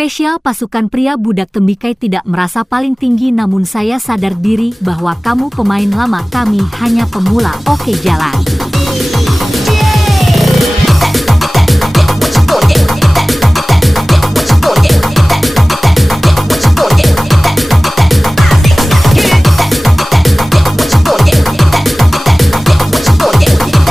Spesial pasukan pria budak tembikai tidak merasa paling tinggi namun saya sadar diri bahwa kamu pemain lama kami hanya pemula. Oke jalan.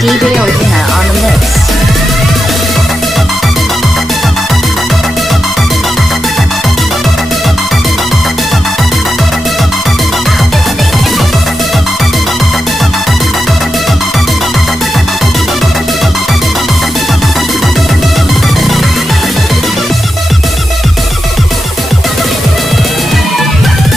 DJ Original on the mix.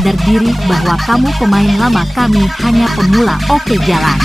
sadar diri bahwa kamu pemain lama kami hanya pemula oke jalan.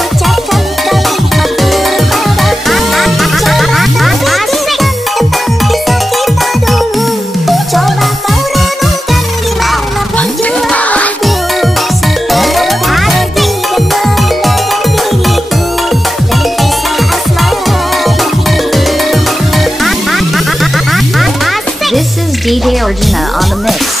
DJ Arjuna on the mix.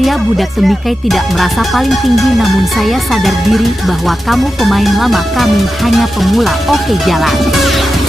Pria budak temikai tidak merasa paling tinggi namun saya sadar diri bahwa kamu pemain lama kami hanya pemula. Oke jalan.